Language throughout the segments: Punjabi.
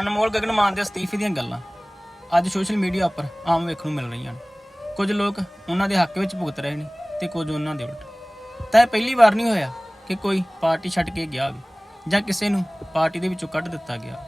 ਅਨਮੋਲ ਗਗਨ ਮਾਨ ਦੇ ਅਸਤੀਫੇ ਦੀਆਂ ਗੱਲਾਂ ਅੱਜ ਸੋਸ਼ਲ ਮੀਡੀਆ ਉੱਪਰ ਆਮ ਵੇਖਣ ਨੂੰ ਮਿਲ ਰਹੀਆਂ ਹਨ। ਕੁਝ ਲੋਕ ਉਹਨਾਂ ਦੇ ਹੱਕ ਵਿੱਚ ਭੁਗਤ ਰਹੇ ਨੇ ਤੇ ਕੁਝ ਉਹਨਾਂ ਦੇ ਉਲਟ। ਤਾਂ ਇਹ ਪਹਿਲੀ ਵਾਰ ਨਹੀਂ ਹੋਇਆ ਕਿ ਕੋਈ ਪਾਰਟੀ ਛੱਡ ਕੇ ਗਿਆ ਵੀ ਜਾਂ ਕਿਸੇ ਨੂੰ ਪਾਰਟੀ ਦੇ ਵਿੱਚੋਂ ਕੱਢ ਦਿੱਤਾ ਗਿਆ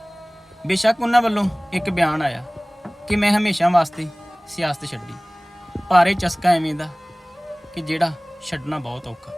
ਬੇਸ਼ੱਕ ਉਹਨਾਂ ਵੱਲੋਂ ਇੱਕ ਬਿਆਨ ਆਇਆ ਕਿ ਮੈਂ ਹਮੇਸ਼ਾ ਵਾਸਤੇ ਸਿਆਸਤ ਛੱਡੀ। ਭਾਰੇ ਚਸਕਾ ਐਵੇਂ ਦਾ ਕਿ ਜਿਹੜਾ ਛੱਡਣਾ ਬਹੁਤ ਔਖਾ।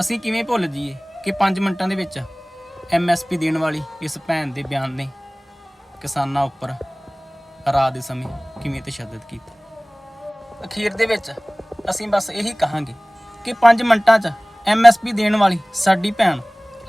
ਅਸੀਂ ਕਿਵੇਂ ਭੁੱਲ ਜਾਈਏ ਕਿ 5 ਮਿੰਟਾਂ ਦੇ ਵਿੱਚ ਐਮਐਸਪੀ ਦੇਣ ਵਾਲੀ ਇਸ ਭੈਣ ਦੇ ਬਿਆਨ ਨੇ ਕਿਸਾਨਾਂ ਉੱਪਰ ਰਾਤ ਦੇ ਸਮੇਂ ਕਿਵੇਂ ਤਸ਼ੱਦਦ ਕੀਤਾ? ਅਖੀਰ ਦੇ ਵਿੱਚ ਅਸੀਂ ਬਸ ਇਹੀ ਕਹਾਂਗੇ ਕਿ 5 ਮਿੰਟਾਂ 'ਚ ਐਮਐਸਪੀ ਦੇਣ ਵਾਲੀ ਸਾਡੀ ਭੈਣ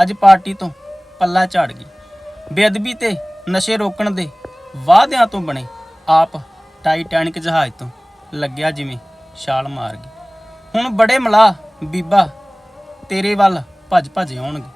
ਅੱਜ ਪਾਰਟੀ ਤੋਂ ਪੱਲਾ ਝਾੜ ਗਈ। ਬੇਅਦਬੀ ਤੇ ਨਸ਼ੇ ਰੋਕਣ ਦੇ ਵਾਅਦਿਆਂ ਤੋਂ ਬਣੇ ਆਪ ਟਾਈਟੈਨਿਕ ਜਹਾਜ਼ ਤੋਂ ਲੱਗਿਆ ਜਿਵੇਂ ਛਾਲ ਮਾਰ ਗਈ। ਹੁਣ ਬੜੇ ਮਲਾ ਬੀਬਾ ਤੇਰੇ ਵੱਲ ਭੱਜ ਭੱਜ ਆਉਣਗੇ।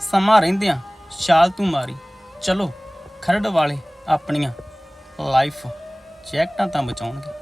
ਸਮਾਂ ਰਹਿੰਦਿਆਂ ਛਾਲ ਤੂੰ ਮਾਰੀ। ਚਲੋ ਖਰੜ ਵਾਲੇ ਆਪਣੀਆਂ ਲਾਈਫ ਜੈਕਟਾਂ ਤਾਂ ਬਚਾਉਣਗੇ।